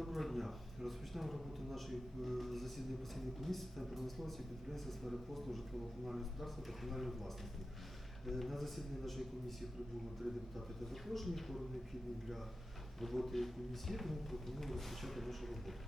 Доброго дня. Розпочнемо роботу нашої е, засідання постійної комісії та промисловості підприємства сфери послуг житлово-комунального господарства та комунальної власності. Е, На засіданні нашої комісії прибуло три депутати та запрошені, форум необхідний для роботи комісії, тому пропоную розпочати нашу роботу.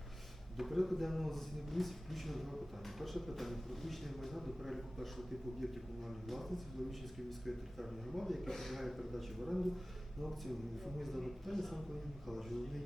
До порядку денного засідання комісії включено два питання. Перше питання про включення майна до переліку першого типу об'єктів комунальної власності Благовіщенської міської територіальної громади, яке підлягає передачі в оренду на аукціон. Інформує з даного питання сам Леонід Михайлович, головний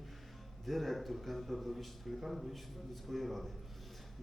директор КНП Благовіщенської лікарні міської ради.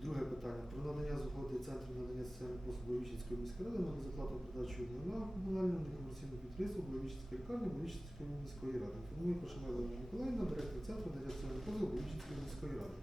Друге питання про надання згоди Центру надання соціальних послуг Благовіщенської міської ради на безоплатну передачу майна комунальному некомерційному підприємству Благовіщенської лікарні Благовіщенської міської ради. Інформує Пашина Олена Миколаївна, директор Центру надання соціальних послуг Благовіщенської міської ради.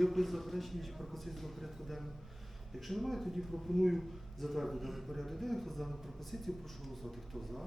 Є якісь заперечення чи пропозиції порядку денного? Якщо немає, тоді пропоную затвердити порядок денний. Хто за дану пропозицію, прошу голосувати. Хто за?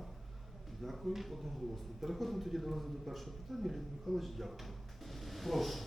Дякую, одноголосно. Переходимо тоді до розгляду першого питання. Леонід Михайлович, дякую. Прошу.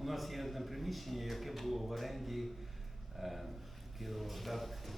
У нас є одне приміщення, яке було в оренді е,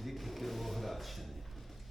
ліки Кіровоградщини.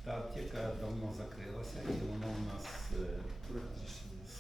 Та аптека давно закрилася і воно у нас е,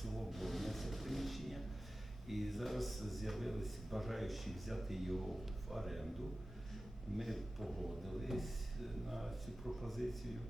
свободне це приміщення. І зараз з'явились бажаючі взяти його в оренду. Ми погодились е, на цю пропозицію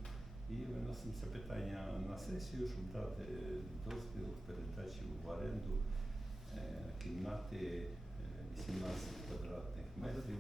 і виносимо це питання на сесію, щоб дати е, дозвіл передачі в оренду кімнати е, 18 квадратних метрів.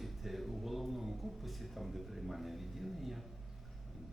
Під, е, У головному корпусі, там, де приймальне відділення,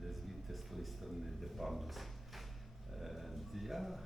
де звідти з тої сторони, де пандус, е, для е,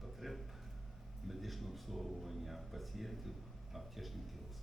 потреб медичного обслуговування пацієнтів аптечний кіоск.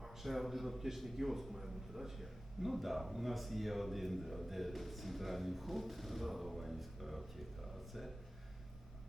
А ще один аптечний кіоск має бути, так? Ну так, да, у нас є один де центральний вход, Да. Голованівська аптека, а це,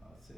а це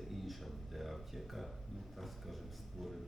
буде аптека, ну так скажемо, створив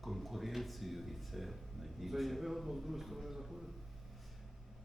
конкуренцію і це надіється. вигодно з другої сторони заходить?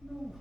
Ну,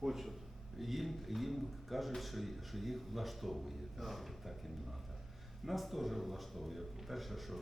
Хочуть. їм, їм кажуть, що, що їх влаштовує та, Так. та кімната. Нас теж влаштовує. По-перше, що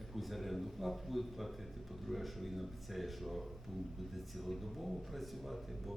якусь оренду плату будуть платити, по-друге, що він обіцяє, що пункт буде цілодобово працювати, бо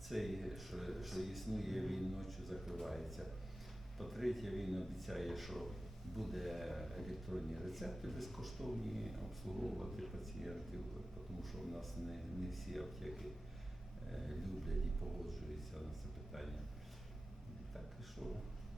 цей, що, що існує, він ночі закривається. По-третє, він обіцяє, що буде електронні рецепти безкоштовні обслуговувати пацієнтів, тому що в нас не, не всі аптеки е, люблять і погоджуються на це питання. Так що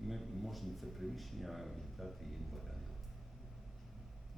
ми можемо це приміщення віддати їм в оренду.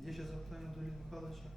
Є ще запитання до Леоніда Михайловича?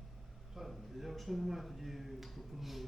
Так. Якщо немає, тоді пропоную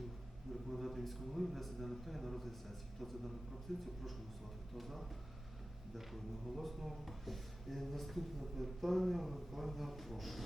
рекомендувати міському голові внести дане питання на розгляд сесії. Хто за дану пропозицію, прошу голосувати. Хто за? Дякую одноголосно. І наступне питання, Миколаївна, прошу.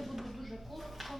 Я буду дуже коротко.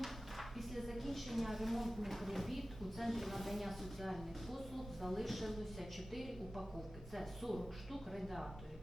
Після закінчення ремонтних робіт у центрі надання соціальних послуг залишилося 4 упаковки. Це 40 штук радіаторів,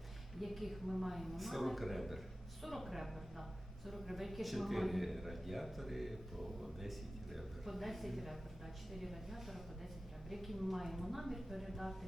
яких ми маємо 40 ребер. 40 ребер, так. 40 ребер, яких ми маємо 4 радіатори по 10 ребер. по 10 ребер, так, 4 радіатора по 10 ребер, які ми маємо намір передати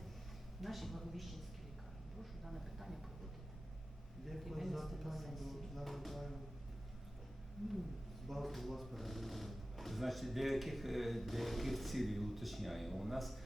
нашій Благовіщенській лікарні. Прошу дане питання погодити. Є якісь запитання до Миколаївни? Ну, у вас. Значить, деяких, е, деяких цілей уточняю. У нас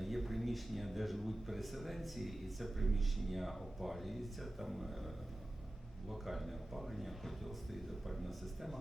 е, є приміщення, де живуть переселенці, і це приміщення опалюється, там е, локальне опалення, котел стоїть опальна система.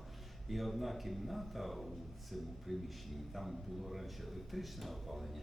І одна кімната у цьому приміщенні, там було раніше електричне опалення,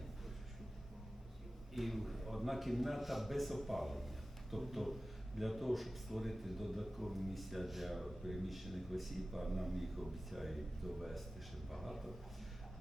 і одна кімната без опалення. Тобто для того, щоб створити додаткові місця для переміщених осіб, а нам їх обіцяють довести ще багато.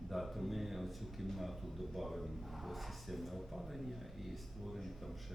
Да, то ми цю кімнату додамо до системи опалення і створимо там ще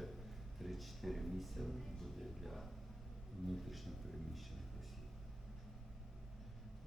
3-4 місця буде для внутрішньо переміщених осіб.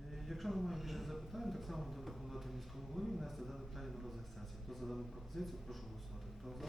Е, Якщо немає більше запитань, так само буде рекомендувати міському голові внести дане питання на розгляд сесії. Хто за пропозицію, прошу голосувати. Хто за?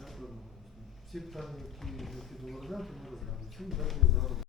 Дякую. Всі питання, які необхідно розглянути, ми розглянемо. Всім дякую за.